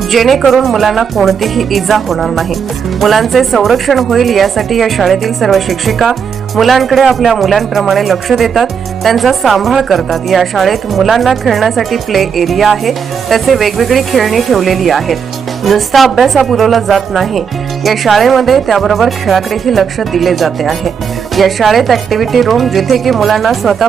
जेणेकरून मुलांना कोणतीही इजा होणार नाही. मुलांचे संरक्षण होईल यासाठी या शाळेतील सर्व शिक्षिका मुलांकडे आपल्या मुलांप्रमाणे लक्ष देतात त्यांचा सांभाळ करतात. या शाळेत मुलांना खेळण्यासाठी प्ले एरिया आहे. त्याचे वेगवेगळी खेळणी ठेवलेली आहेत. नुसता अभ्यास हा पुरवला जात नाही. या शाळेमध्ये त्याबरोबर खेळाकडेही लक्ष दिले जाते आहे. या शाळेत ऍक्टिव्हिटी रूम जिथे की मुलांना स्वतः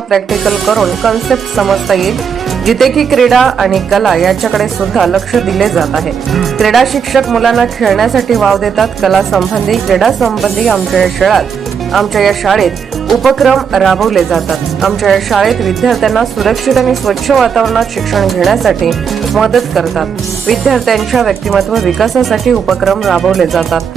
प्रॅक्टिकल करून कन्सेप्ट समजता येईल जिथे की क्रीडा आणि कला याच्याकडे सुद्धा लक्ष दिले जात आहे. क्रीडा शिक्षक मुलांना खेळण्यासाठी वाव देतात. कला संबंधी क्रीडा संबंधी आमच्या या शाळेत आमच्या या शाळेत उपक्रम राबवले जातात. आमच्या शाळेत विद्यार्थ्यांना सुरक्षित आणि स्वच्छ वातावरणात शिक्षण घेण्यासाठी मदत करतात. विद्यार्थ्यांच्या व्यक्तिमत्व विकासासाठी उपक्रम राबवले जातात.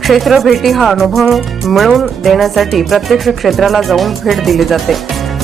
क्षेत्र भेटी हा अनुभव मिळवून देण्यासाठी प्रत्यक्ष क्षेत्राला जाऊन भेट दिली जाते.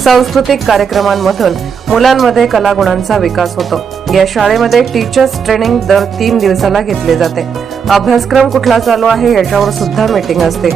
सांस्कृतिक कार्यक्रमांमधून मुलांमध्ये कलागुणांचा विकास होतो. या शाळेमध्ये टीचर्स ट्रेनिंग दर तीन दिवसाला घेतले जाते. अभ्यासक्रम कुठला चालू आहे याच्यावर सुद्धा मीटिंग असते.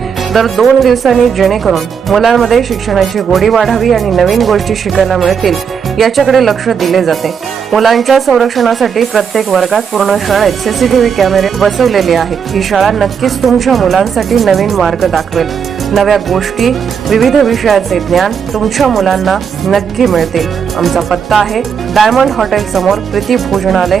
दर दोन दिवसांनी जेणेकरून मुलांमध्ये शिक्षणाची गोडी वाढावी आणि नवीन गोष्टी शिकायला मिळतील याच्याकडे लक्ष दिले जाते. मुलांच्या संरक्षणासाठी प्रत्येक वर्गात पूर्ण शाळेत सीसीटीव्ही कॅमेरे बसवलेले आहेत. ही शाळा नक्कीच तुमच्या मुलांसाठी नवीन मार्ग दाखवेल. नव्या गोष्टी विविध विषयाचे ज्ञान तुमच्या मुलांना नक्की मिळतील आमचा पत्ता आहे डायमंड हॉटेल समोर प्रीती भोजनालय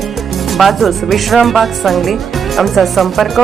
बाजूस विश्रामबाग सांगली. आमचा संपर्क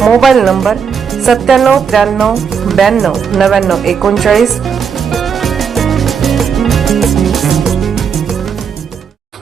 मोबाईल नंबर सत्त्याण्णव त्र्याण्णव ब्याण्णव नव्याण्णव एकोणचाळीस.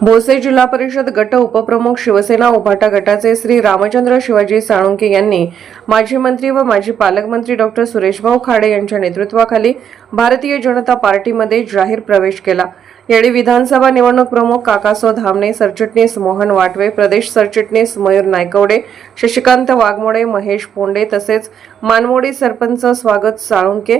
भोसे जिल्हा परिषद गट उपप्रमुख शिवसेना उभाटा गटाचे श्री रामचंद्र शिवाजी साळुंके यांनी माजी मंत्री व माजी पालकमंत्री डॉक्टर सुरेशभाऊ खाडे यांच्या नेतृत्वाखाली भारतीय जनता पार्टीमध्ये जाहीर प्रवेश केला. यावेळी विधानसभा निवडणूक प्रमुख काकासो धामणे सरचिटणीस मोहन वाटवे प्रदेश सरचिटणीस मयूर नायकवडे शशिकांत वाघमोडे महेश पोंडे तसेच मानमोडी सरपंच स्वागत साळुंके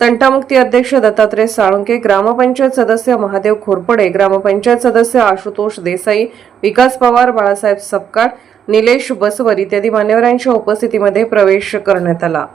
तंटामुक्ती अध्यक्ष दत्तात्रय साळुंके ग्रामपंचायत सदस्य महादेव खोरपडे ग्रामपंचायत सदस्य आशुतोष देसाई विकास पवार बाळासाहेब सपकाळ निलेश बसवर इत्यादी मान्यवरांच्या उपस्थितीमध्ये प्रवेश करण्यात आला.